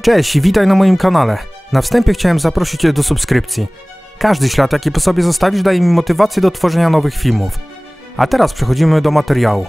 Cześć i witaj na moim kanale. Na wstępie chciałem zaprosić Cię do subskrypcji. Każdy ślad, jaki po sobie zostawisz, daje mi motywację do tworzenia nowych filmów. A teraz przechodzimy do materiału.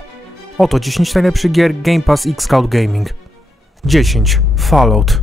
Oto 10 najlepszych gier Game Pass X Cloud Gaming. 10. Fallout.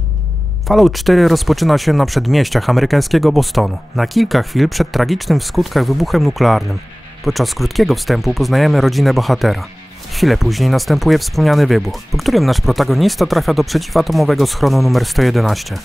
Fallout 4 rozpoczyna się na przedmieściach amerykańskiego Bostonu, na kilka chwil przed tragicznym w skutkach wybuchem nuklearnym. Podczas krótkiego wstępu poznajemy rodzinę bohatera. Chwilę później następuje wspomniany wybuch, po którym nasz protagonista trafia do przeciwatomowego schronu numer 111.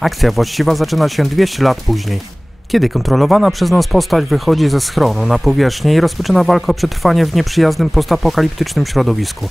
Akcja właściwa zaczyna się 200 lat później, kiedy kontrolowana przez nas postać wychodzi ze schronu na powierzchnię i rozpoczyna walkę o przetrwanie w nieprzyjaznym postapokaliptycznym środowisku.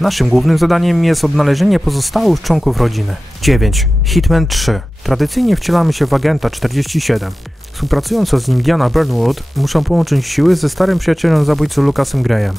Naszym głównym zadaniem jest odnalezienie pozostałych członków rodziny. 9. Hitman 3. Tradycyjnie wcielamy się w agenta 47. Współpracując z nim Diana Burnwood, muszą połączyć siły ze starym przyjacielem zabójcą Lucasem Grayem,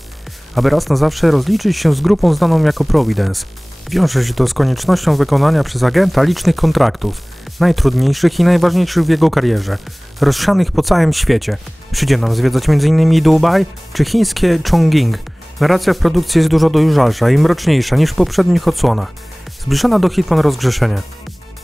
aby raz na zawsze rozliczyć się z grupą znaną jako Providence. Wiąże się to z koniecznością wykonania przez agenta licznych kontraktów, najtrudniejszych i najważniejszych w jego karierze, rozsianych po całym świecie. Przyjdzie nam zwiedzać m.in. Dubaj czy chińskie Chongqing. Narracja w produkcji jest dużo dojrzalsza i mroczniejsza niż w poprzednich odsłonach, zbliżona do Hitman Rozgrzeszenia.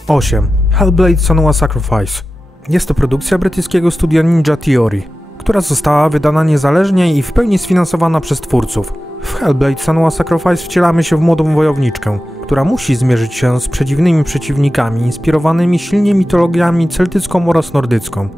8. Hellblade Senua Sacrifice Jest to produkcja brytyjskiego studia Ninja Theory, która została wydana niezależnie i w pełni sfinansowana przez twórców. W Hellblade Senua Sacrifice wcielamy się w młodą wojowniczkę, która musi zmierzyć się z przeciwnymi przeciwnikami inspirowanymi silnie mitologiami celtycką oraz nordycką.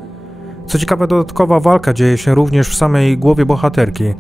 Co ciekawe, dodatkowa walka dzieje się również w samej głowie bohaterki,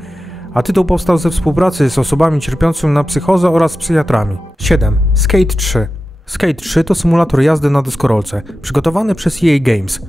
a tytuł powstał ze współpracy z osobami cierpiącymi na psychozę oraz psychiatrami. 7. Skate 3 Skate 3 to symulator jazdy na deskorolce, przygotowany przez EA Games.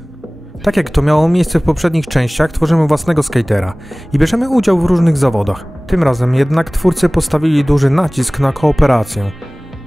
Tak jak to miało miejsce w poprzednich częściach, tworzymy własnego skatera i bierzemy udział w różnych zawodach. Tym razem jednak twórcy postawili duży nacisk na kooperację,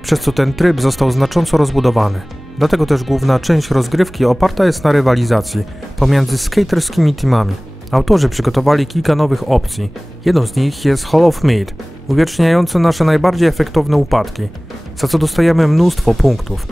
przez co ten tryb został znacząco rozbudowany. Dlatego też główna część rozgrywki oparta jest na rywalizacji pomiędzy skaterskimi teamami. Autorzy przygotowali kilka nowych opcji. Jedną z nich jest Hall of Meat, uwieczniający nasze najbardziej efektowne upadki, za co dostajemy mnóstwo punktów.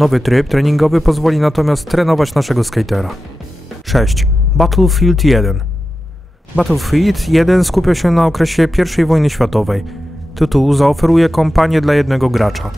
Nowy tryb treningowy pozwoli natomiast trenować naszego skatera. 6. Battlefield 1 Battlefield 1 skupia się na okresie I wojny światowej. Tytuł zaoferuje kompanię dla jednego gracza,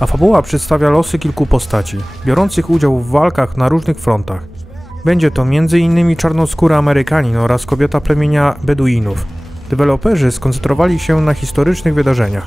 a fabuła przedstawia losy kilku postaci, biorących udział w walkach na różnych frontach. Będzie to m.in. czarnoskóry Amerykanin oraz kobieta plemienia Beduinów. Deweloperzy skoncentrowali się na historycznych wydarzeniach,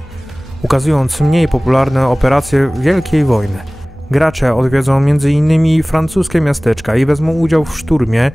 ukazując mniej popularne operacje Wielkiej Wojny. Gracze odwiedzą m.in. francuskie miasteczka i wezmą udział w szturmie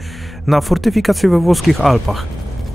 na fortyfikacje we włoskich Alpach.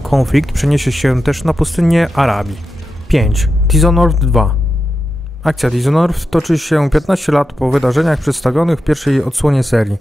Konflikt przeniesie się też na pustynię Arabii. 5. Dishonored 2 Akcja Dishonored toczy się 15 lat po wydarzeniach przedstawionych w pierwszej odsłonie serii.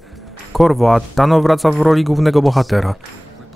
Corvo Attano wraca w roli głównego bohatera,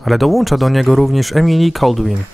ale dołącza do niego również Emily Caldwin,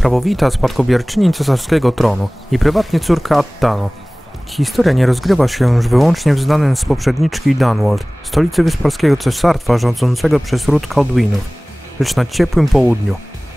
prawowita spadkobierczyni cesarskiego tronu i prywatnie córka Attano. Historia nie rozgrywa się już wyłącznie w znanym z poprzedniczki Dunwald, stolicy wysparskiego cesarstwa rządzącego przez ród Caldwinów, lecz na ciepłym południu.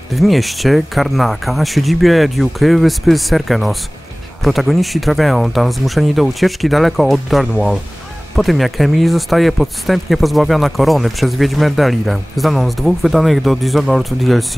W mieście Karnaka, siedzibie Duke'y wyspy Serkenos. Protagoniści trafiają tam zmuszeni do ucieczki daleko od Darnwall, po tym jak Emily zostaje podstępnie pozbawiona korony przez wiedźmę Dalilę, znaną z dwóch wydanych do Dishonored DLC.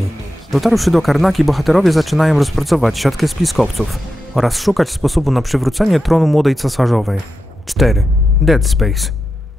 Dotarłszy do Karnaki, bohaterowie zaczynają rozpracować siatkę spiskowców oraz szukać sposobu na przywrócenie tronu młodej cesarzowej. 4. Dead Space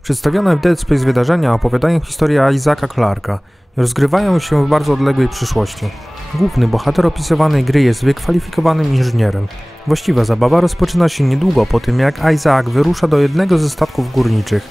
Przedstawione w Dead Space wydarzenia opowiadają historię Isaaca Clarka i rozgrywają się w bardzo odległej przyszłości. Główny bohater opisywanej gry jest wykwalifikowanym inżynierem. Właściwa zabawa rozpoczyna się niedługo po tym, jak Isaac wyrusza do jednego ze statków górniczych.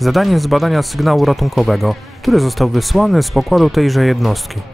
Zadaniem zbadania sygnału ratunkowego, który został wysłany z pokładu tejże jednostki.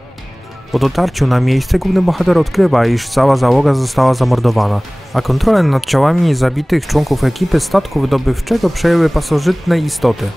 Po dotarciu na miejsce główny bohater odkrywa, iż cała załoga została zamordowana, a kontrolę nad ciałami zabitych członków ekipy statku wydobywczego przejęły pasożytne istoty,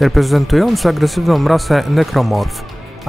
reprezentujące agresywną rasę Necromorph.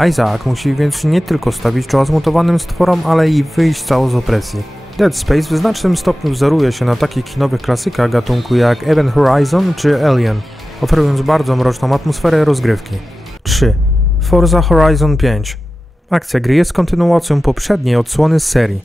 Isaac musi więc nie tylko stawić czoła zmutowanym stworom, ale i wyjść cało z opresji. Dead Space w znacznym stopniu wzoruje się na takich kinowych klasykach gatunku jak Event Horizon czy Alien, oferując bardzo mroczną atmosferę rozgrywki. 3. Forza Horizon 5 Akcja gry jest kontynuacją poprzedniej odsłony z serii,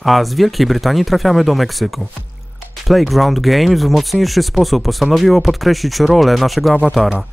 a z Wielkiej Brytanii trafiamy do Meksyku. Playground Games w mocniejszy sposób postanowiło podkreślić rolę naszego awatara.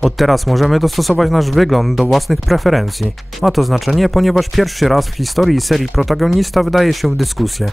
Od teraz możemy dostosować nasz wygląd do własnych preferencji. Ma to znaczenie, ponieważ pierwszy raz w historii serii protagonista wydaje się w dyskusję.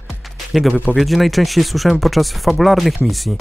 Jego wypowiedzi najczęściej słyszymy podczas fabularnych misji.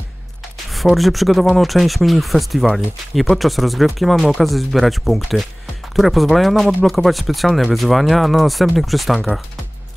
W Forzie przygotowano część mini festiwali i podczas rozgrywki mamy okazję zbierać punkty, które pozwalają nam odblokować specjalne wyzwania na następnych przystankach.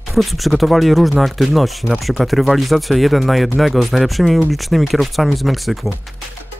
Twórcy przygotowali różne aktywności, np. rywalizacja 1 na 1 z najlepszymi ulicznymi kierowcami z Meksyku,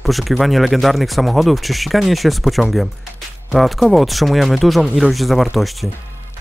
poszukiwanie legendarnych samochodów czy ściganie się z pociągiem. Dodatkowo otrzymujemy dużą ilość zawartości,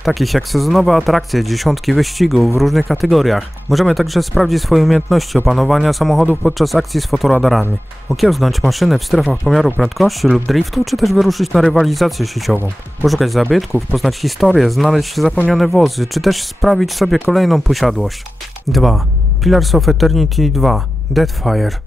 takich jak sezonowe atrakcje, dziesiątki wyścigów w różnych kategoriach. Możemy także sprawdzić swoje umiejętności opanowania samochodów podczas akcji z fotoradarami, okiełznąć maszyny w strefach pomiaru prędkości lub driftu, czy też wyruszyć na rywalizację sieciową. Poszukać zabytków, poznać historię, znaleźć zapomniane wozy, czy też sprawić sobie kolejną posiadłość. 2. Pillars of Eternity 2 Deathfire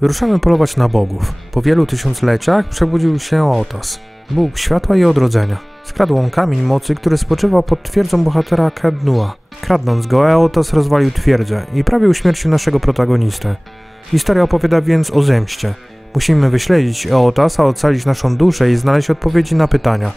Wyruszamy polować na bogów. Po wielu tysiącleciach przebudził się Otas, Bóg światła i odrodzenia. Skradł on kamień mocy, który spoczywał pod twierdzą bohatera Kadnua. Kradnąc go, Eotas rozwalił twierdzę i prawie śmierci naszego protagonistę. Historia opowiada więc o zemście. Musimy wyśledzić Eotasa, ocalić naszą duszę i znaleźć odpowiedzi na pytania,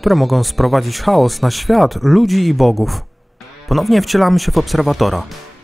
które mogą sprowadzić chaos na świat, ludzi i bogów. Ponownie wcielamy się w obserwatora,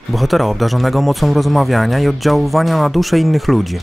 bohatera obdarzonego mocą rozmawiania i oddziaływania na duszę innych ludzi.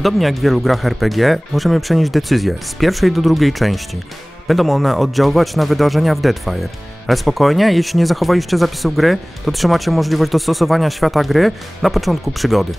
Podobnie jak w wielu grach RPG, możemy przenieść decyzje z pierwszej do drugiej części. Będą one oddziaływać na wydarzenia w Deadfire. Ale spokojnie, jeśli nie zachowaliście zapisów gry, to trzymacie możliwość dostosowania świata gry na początku przygody.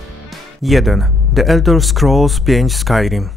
1. The Elder Scrolls 5 Skyrim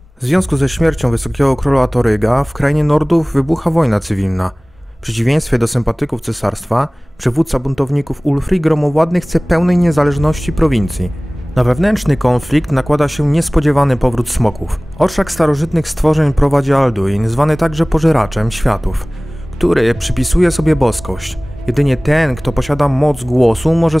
W związku ze śmiercią Wysokiego Króla Toryga w krainie Nordów wybucha wojna cywilna. W przeciwieństwie do sympatyków cesarstwa, przywódca buntowników Ulfri gromowładny chce pełnej niezależności prowincji – na wewnętrzny konflikt nakłada się niespodziewany powrót smoków. Orszak starożytnych stworzeń prowadzi Alduin, zwany także pożeraczem światów, który przypisuje sobie boskość. Jedynie ten, kto posiada moc głosu, może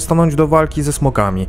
stanąć do walki ze smokami.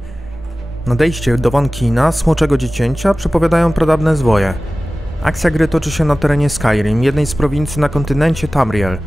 Nadejście do Wankina, smoczego dziecięcia, przepowiadają pradawne zwoje. Akcja gry toczy się na terenie Skyrim, jednej z prowincji na kontynencie Tamriel.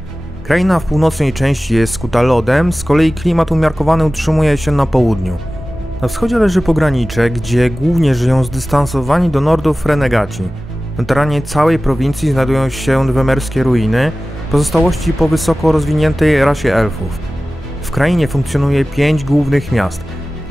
Kraina w północnej części jest skuta lodem, z kolei klimat umiarkowany utrzymuje się na południu. Na wschodzie leży pogranicze, gdzie głównie żyją zdystansowani do nordów renegaci. Na terenie całej prowincji znajdują się dwemerskie ruiny, pozostałości po wysoko rozwiniętej rasie elfów. W krainie funkcjonuje pięć głównych miast,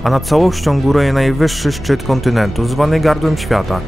a nad całością góruje najwyższy szczyt kontynentu, zwany Gardłem Świata.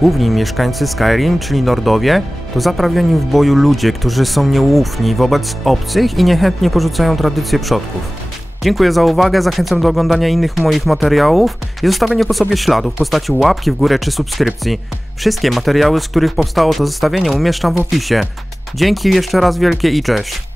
Główni mieszkańcy Skyrim, czyli Nordowie, to zaprawieni w boju ludzie, którzy są nieufni wobec obcych i niechętnie porzucają tradycje przodków. Dziękuję za uwagę, zachęcam do oglądania innych moich materiałów i zostawienia po sobie śladów w postaci łapki w górę czy subskrypcji. Wszystkie materiały, z których powstało to zestawienie umieszczam w opisie. Dzięki jeszcze raz wielkie i cześć.